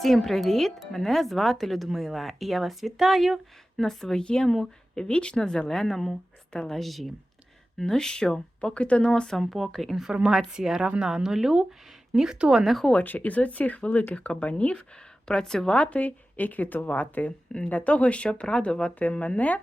Всім привіт! Мене звати Людмила, і я вас вітаю на своєму вічно зеленому стелажі. Ну що, поки то носом, поки інформація равна нулю, ніхто не хоче із оцих великих кабанів працювати і квітувати для того, щоб радувати мене,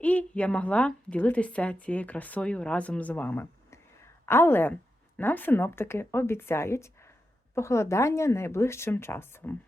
і я могла ділитися цією красою разом з вами. Але нам синоптики обіцяють похолодання найближчим часом.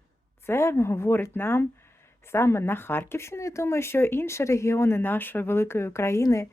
Це говорить нам саме на Харківщину. і думаю, що інші регіони нашої великої країни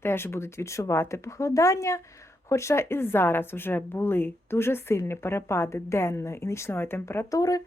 теж будуть відчувати похолодання. Хоча і зараз вже були дуже сильні перепади денної і нічної температури,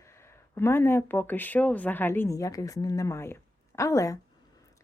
в мене поки що взагалі ніяких змін немає. Але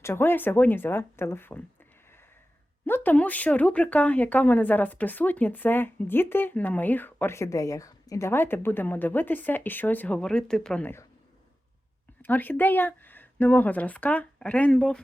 чого я сьогодні взяла телефон? Ну, тому що рубрика, яка в мене зараз присутня, це діти на моїх орхідеях. І давайте будемо дивитися і щось говорити про них. Орхідея нового зразка, Rainbow,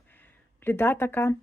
бліда така.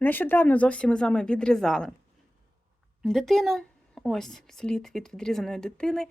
Нещодавно зовсім ми з вами відрізали дитину. Ось слід від відрізаної дитини.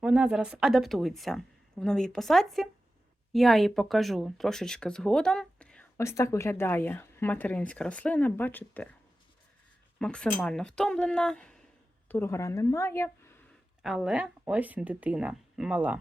Вона зараз адаптується в новій посадці. Я її покажу трошечки згодом. Ось так виглядає материнська рослина, бачите, максимально втомлена, тургора немає. Але ось дитина мала.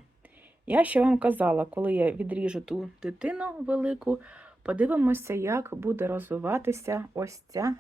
Я ще вам казала, коли я відріжу ту дитину велику, подивимося, як буде розвиватися ось ця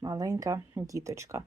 маленька діточка.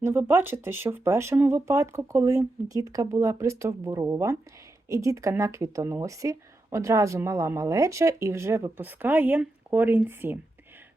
Ну, ви бачите, що в першому випадку, коли дітка була пристовбурова, і дітка на квітоносі, одразу мала малеча і вже випускає корінці.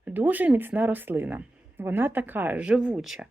Дуже міцна рослина. Вона така живуча.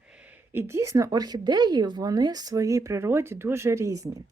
І дійсно, орхідеї вони в своїй природі дуже різні.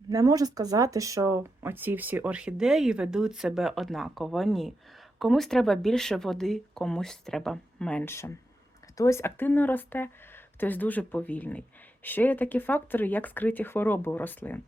Не можна сказати, що оці всі орхідеї ведуть себе однаково. Ні. Комусь треба більше води, комусь треба менше. Хтось активно росте, хтось дуже повільний. Ще є такі фактори, як скриті хвороби у рослин.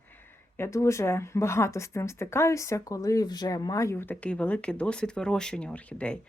Я дуже багато з тим стикаюся, коли вже маю такий великий досвід вирощення орхідей.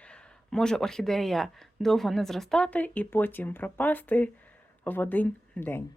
Може орхідея довго не зростати і потім пропасти в один день.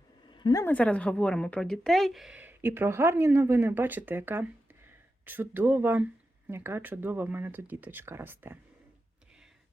Ну, Ми зараз говоримо про дітей і про гарні новини. Бачите, яка чудова, яка чудова в мене тут діточка росте.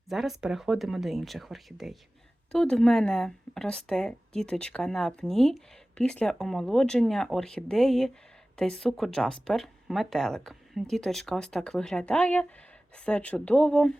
Зараз переходимо до інших орхідей. Тут в мене росте діточка на пні після омолодження орхідеї Тайсуко Джаспер, метелик. Діточка ось так виглядає, все чудово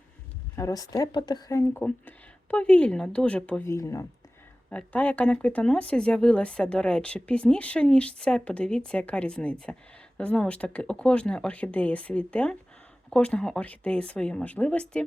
росте потихеньку. Повільно, дуже повільно. Та, яка на квітоносі з'явилася, до речі, пізніше, ніж ця, подивіться, яка різниця. Знову ж таки, у кожної орхідеї свій темп, у кожного орхідеї свої можливості.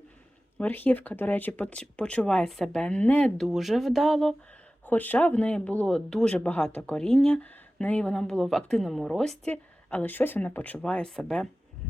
Верхівка, до речі, почуває себе не дуже вдало, хоча в неї було дуже багато коріння, в неї воно було в активному рості, але щось вона почуває себе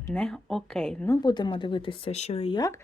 не окей. Ну, будемо дивитися, що і як.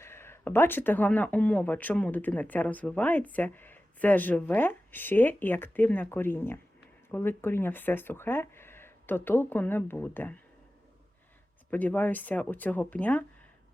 Бачите, головна умова, чому дитина ця розвивається, це живе ще і активне коріння. Коли коріння все сухе, то толку не буде. Сподіваюся, у цього пня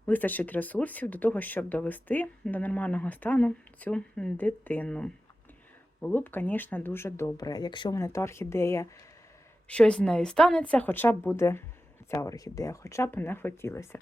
вистачить ресурсів до того, щоб довести до нормального стану цю дитину. Було звісно, дуже добре. Якщо в мене та орхідея щось з нею станеться, хоча б буде ця орхідея, хоча б не хотілося.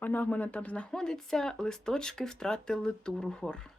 Вона в мене там знаходиться, листочки втратили тургор.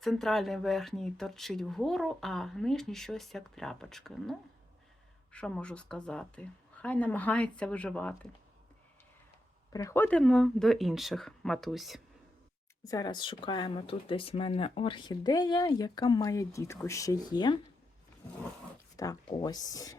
Центральний верхній торчить вгору, а нижній щось як тряпочка. Ну, що можу сказати? Хай намагається виживати. Переходимо до інших матусь. Зараз шукаємо тут десь в мене орхідея, яка має дітку ще є. Так, ось.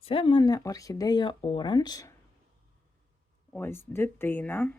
Це в мене орхідея оранж. Ось дитина.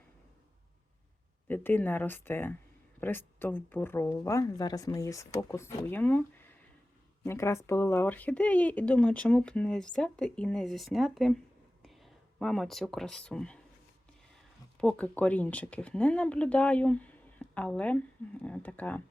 Дитина росте пристовбурова. Зараз ми її сфокусуємо. Якраз полила орхідеї і думаю, чому б не взяти і не зісняти вам оцю красу. Поки корінчиків не наблюдаю, але така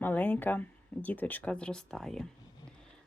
маленька діточка зростає.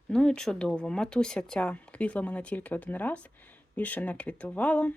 Ну і чудово. Матуся ця квітла мене тільки один раз, більше не квітувала.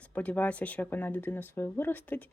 Сподіваюся, що як вона дитину свою виростить,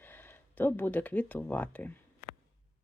то буде квітувати.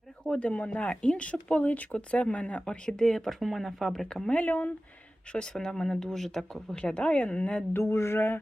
Переходимо на іншу поличку. Це в мене орхідея парфумана фабрика Меліон. Щось вона в мене дуже так виглядає, не дуже.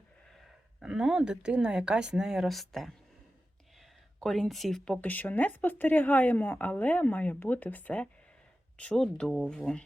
Ну, дитина якась в неї росте. Корінців поки що не спостерігаємо, але має бути все чудово.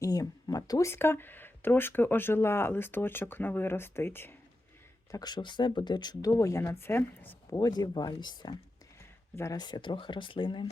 І матуська трошки ожила, листочок новий ростить. Так що все буде чудово, я на це сподіваюся. Зараз я трохи рослини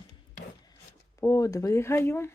подвигаю.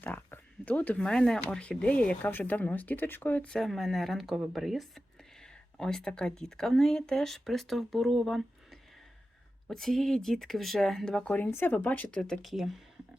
Так, тут в мене орхідея, яка вже давно з діточкою. Це в мене ранковий бриз. Ось така дітка в неї теж пристовбурова. У цієї дітки вже два корінця. Ви бачите такі,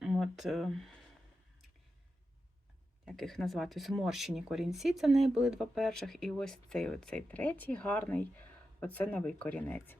от, е, як їх назвати, зморщені корінці. Це в неї були два перших. І ось цей оцей третій гарний, оце новий корінець.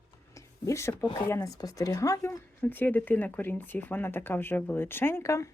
Більше, поки я не спостерігаю цієї дитини корінців, вона така вже величенька.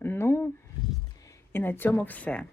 Ну, і на цьому все.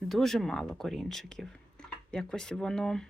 Дуже мало корінчиків. Якось воно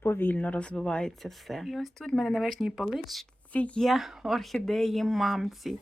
повільно розвивається все. І ось тут в мене на верхній поличці є орхідеї мамці.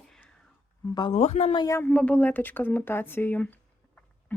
Балогна моя бабулеточка з мутацією.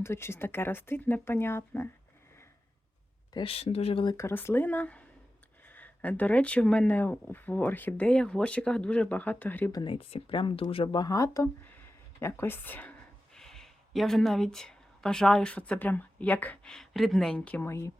Тут щось таке ростить непонятне. Теж дуже велика рослина. До речі, в мене в орхідеях, в горщиках дуже багато грібниці. Прям дуже багато. Якось я вже навіть вважаю, що це прям як рідненькі мої.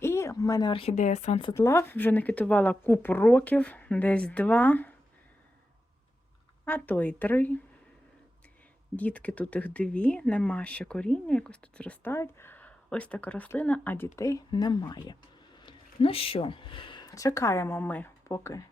І в мене орхідея Sunset Love вже не квітувала купу років, десь два, а то і три. Дітки тут їх дві, нема ще коріння, якось тут зростають. Ось така рослина, а дітей немає. Ну що, чекаємо ми поки,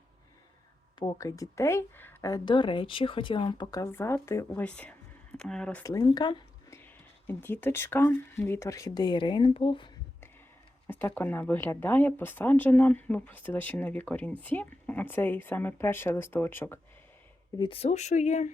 поки дітей. Е, До речі, хотіла вам показати ось е, рослинка, діточка від орхідеї Rainbow. Ось так вона виглядає, посаджена, випустила ще нові корінці. Оцей саме перший листочок відсушує,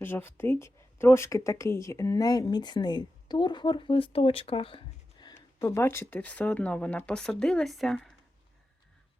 жовтить. Трошки такий неміцний тургор в листочках. Побачите, все одно вона посадилася.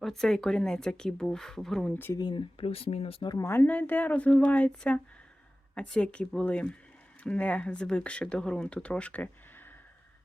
Оцей корінець, який був в ґрунті, він плюс-мінус нормально йде, розвивається. А ці, які були не звикші до ґрунту, трошки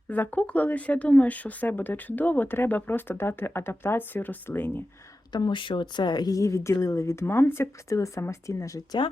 закуклилися. Думаю, що все буде чудово. Треба просто дати адаптацію рослині. Тому що це її відділили від мамці, пустили самостійне життя.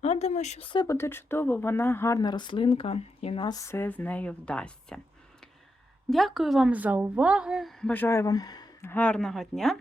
Але думаю, що все буде чудово, вона гарна рослинка, і нас все з нею вдасться. Дякую вам за увагу. Бажаю вам гарного дня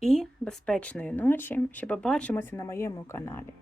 і безпечної ночі. Ще побачимося на моєму каналі.